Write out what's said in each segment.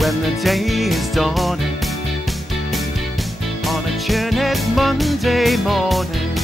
when the day is dawning on a Churnet Monday morning.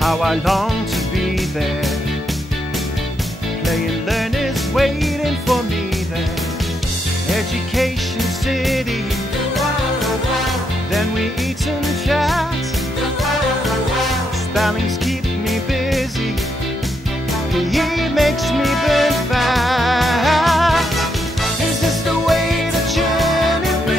How I long to be there, playing learners waiting for me there. Education City, then we eat and chat.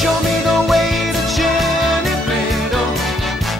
Show me the way to Churnet Middle,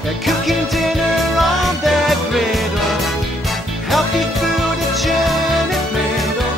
they're cooking dinner on their griddle, healthy food at Churnet Middle,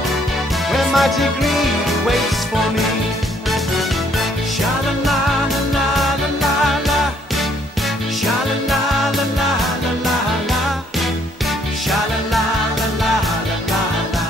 where my degree waits for me. Sha la la la la la la. Sha la la la la la la. Sha la la la la la la.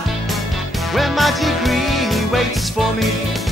Where my degree waits for me.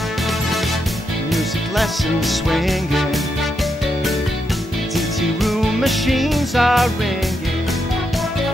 Music lessons swinging. DT room machines are ringing.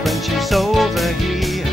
French is over here.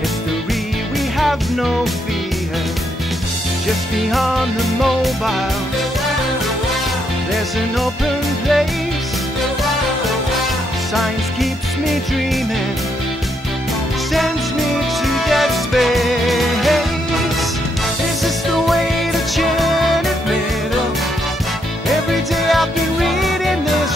History, we have no fear. Just beyond the mobile, there's an open place.